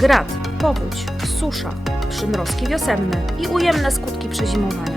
grad, powódź, susza, przymrozki wiosenne i ujemne skutki przezimowania.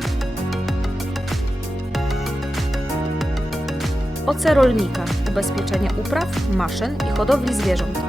OC rolnika, ubezpieczenie upraw, maszyn i hodowli zwierząt.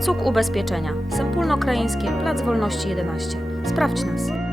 Cuk ubezpieczenia, Sępólno-Krajeńskie, Plac Wolności 11. Sprawdź nas.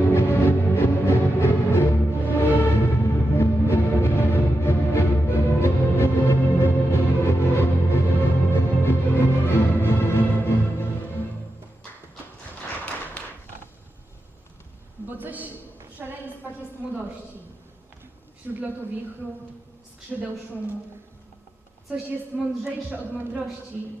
Coś jest mądrzejsze od mądrości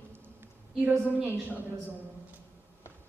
i rozumniejsze od rozumu.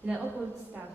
Leopold Stach.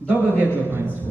Dobry wieczór Państwu.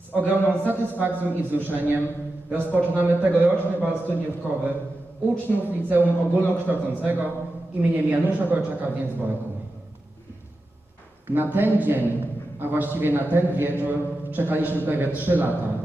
Z ogromną satysfakcją i wzruszeniem rozpoczynamy tegoroczny bal studniówkowy uczniów Liceum Ogólnokształcącego imieniem Janusza Korczaka w Więcborku. Na ten dzień, a właściwie na ten wieczór czekaliśmy prawie 3 lata.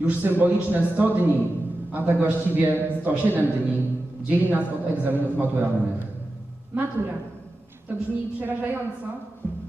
Już symboliczne 100 dni, a tak właściwie 107 dni dzieli nas od egzaminów maturalnych. Matura. To brzmi przerażająco,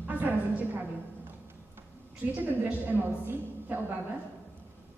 a zarazem ciekawie. Czujecie ten dreszcz emocji, tę obawę?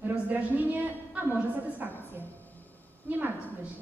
Rozdrażnienie, a może satysfakcję? Nie martwmy się.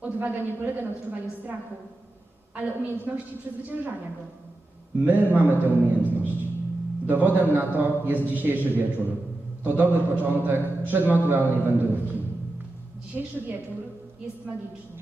Odwaga nie polega na odczuwaniu strachu, ale umiejętności przezwyciężania go. My mamy tę umiejętność. Dowodem na to jest dzisiejszy wieczór. To dobry początek przedmaturalnej wędrówki. Dzisiejszy wieczór jest magiczny.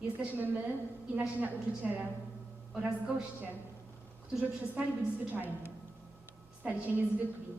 Jesteśmy my i nasi nauczyciele oraz goście, którzy przestali być zwyczajni. Stali się niezwykli,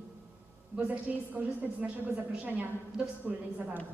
bo zechcieli skorzystać z naszego zaproszenia do wspólnej zabawy.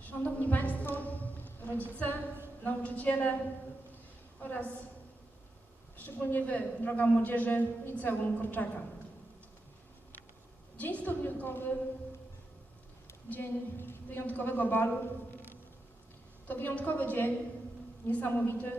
Szanowni Państwo, rodzice, nauczyciele oraz szczególnie Wy, droga młodzieży Liceum Korczaka. Dzień studniówkowy, dzień wyjątkowego balu. To wyjątkowy dzień, niesamowity,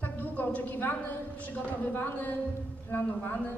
tak długo oczekiwany, przygotowywany, planowany.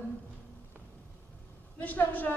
Myślę, że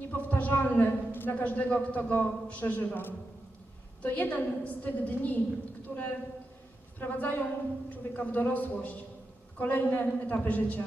niepowtarzalny dla każdego, kto go przeżywa. To jeden z tych dni, które wprowadzają człowieka w dorosłość, w kolejne etapy życia.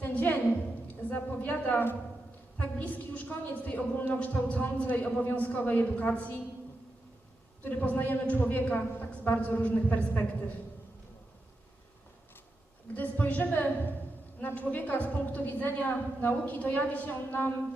Ten dzień zapowiada tak bliski już koniec tej ogólnokształcącej, obowiązkowej edukacji, w której poznajemy człowieka tak z bardzo różnych perspektyw. Gdy spojrzymy na człowieka z punktu widzenia nauki, to jawi się nam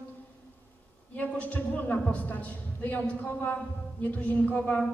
jako szczególna postać, wyjątkowa, nietuzinkowa,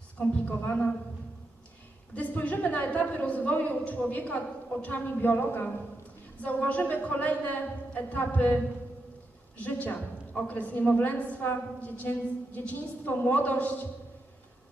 skomplikowana. Gdy spojrzymy na etapy rozwoju człowieka oczami biologa, zauważymy kolejne etapy życia. Okres niemowlęctwa, dzieciństwo, młodość,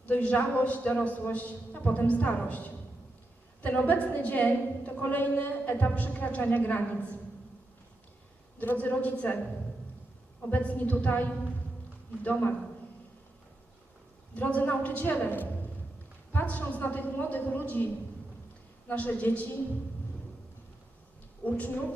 dojrzałość, dorosłość, a potem starość. Ten obecny dzień to kolejny etap przekraczania granic. Drodzy rodzice, obecni tutaj w domach. Drodzy nauczyciele, patrząc na tych młodych ludzi, nasze dzieci, uczniów,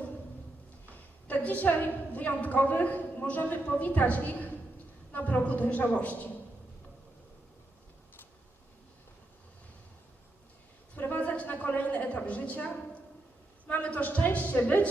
tak dzisiaj wyjątkowych, możemy powitać ich na progu dojrzałości. Wprowadzać na kolejny etap życia. Mamy to szczęście być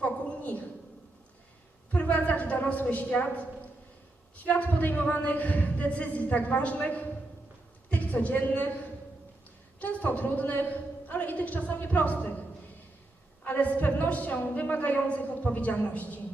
wokół nich wprowadzać dorosły świat, świat podejmowanych decyzji tak ważnych, tych codziennych, często trudnych, ale i tych czasami prostych, ale z pewnością wymagających odpowiedzialności.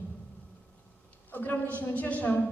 Ogromnie się cieszę,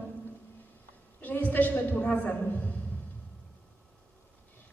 że jesteśmy tu razem.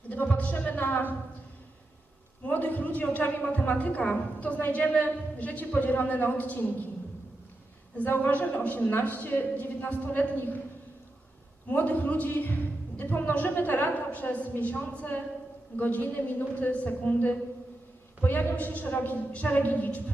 Gdy popatrzymy na młodych ludzi oczami matematyka, to znajdziemy życie podzielone na odcinki. Zauważymy 18-19-letnich młodych ludzi, gdy pomnożymy te lata przez miesiące, godziny, minuty, sekundy, pojawią się szeregi liczb,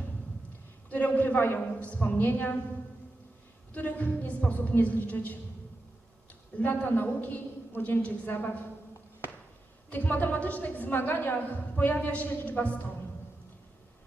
które ukrywają wspomnienia, których nie sposób nie zliczyć. Lata nauki, młodzieńczych zabaw. W tych matematycznych zmaganiach pojawia się liczba 100,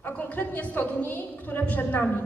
a konkretnie 100 dni, które przed nami.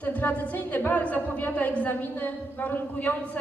Ten tradycyjny bal zapowiada egzaminy warunkujące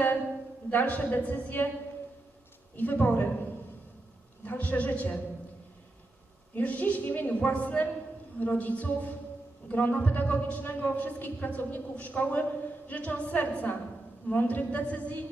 dalsze decyzje i wybory, dalsze życie. Już dziś w imieniu własnym, rodziców, grona pedagogicznego, wszystkich pracowników szkoły życzę serca mądrych decyzji,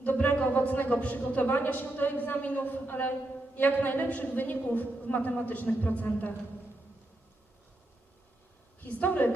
dobrego, owocnego przygotowania się do egzaminów, ale jak najlepszych wyników w matematycznych procentach. Historyk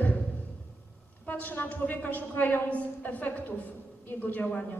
patrzy na człowieka szukając efektów jego działania.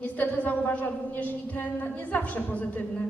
Niestety zauważa również i te nie zawsze pozytywne,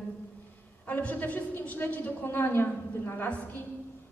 ale przede wszystkim śledzi dokonania, wynalazki,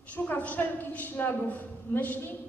szuka wszelkich śladów myśli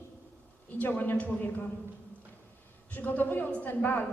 i działania człowieka. Przygotowując ten bal,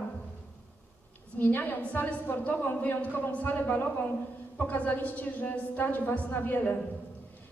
zmieniając salę sportową, wyjątkową salę balową, pokazaliście, że stać Was na wiele.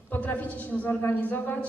Potraficie się zorganizować,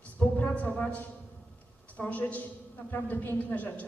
współpracować, tworzyć naprawdę piękne rzeczy.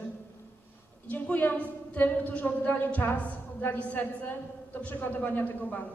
Dziękuję tym, którzy oddali czas, oddali serce do przygotowania tego balu.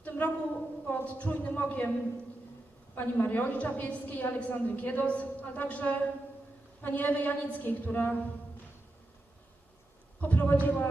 W tym roku pod czujnym okiem pani Marioli Czapiewskiej, Aleksandry Kiedos, a także pani Ewy Janickiej, która poprowadziła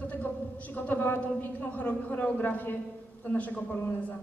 do tego, przygotowała tą piękną chore- choreografię do naszego poloneza.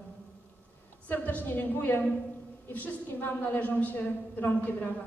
Serdecznie dziękuję i wszystkim Wam należą się gromkie brawa.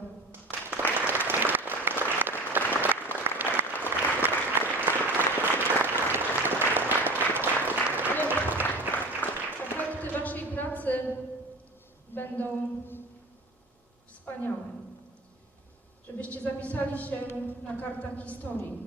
Żebyście zapisali się na kartach historii.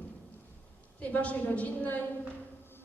Tej Waszej rodzinnej,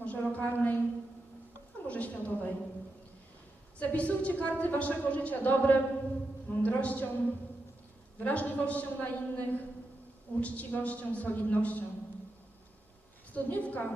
może lokalnej, a może światowej. Zapisujcie karty Waszego życia dobrem, mądrością, wrażliwością na innych, uczciwością, solidnością. Studniówka,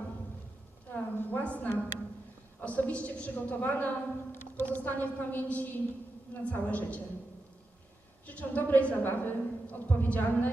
ta własna, osobiście przygotowana, pozostanie w pamięci na całe życie. Dobrej zabawy, odpowiedzialnej.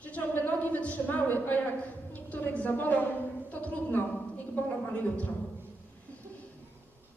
Życzę, by nogi wytrzymały, a jak niektórych zabolą, to trudno, niech bolą, ale jutro.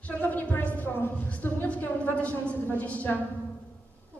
Szanowni Państwo, studniówkę 2020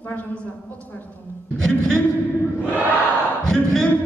uważam za otwartą. Hip hip! Hip hip!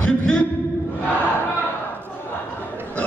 Hip hip!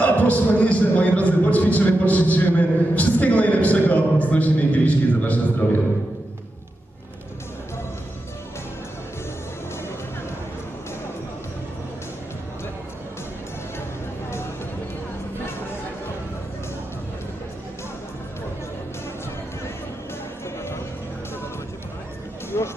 A poszło nieźle, moi drodzy, poćwiczymy, poćwiczymy. Wszystkiego najlepszego. Znosimy kieliszki za wasze zdrowie.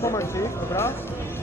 Como assim? Abraço?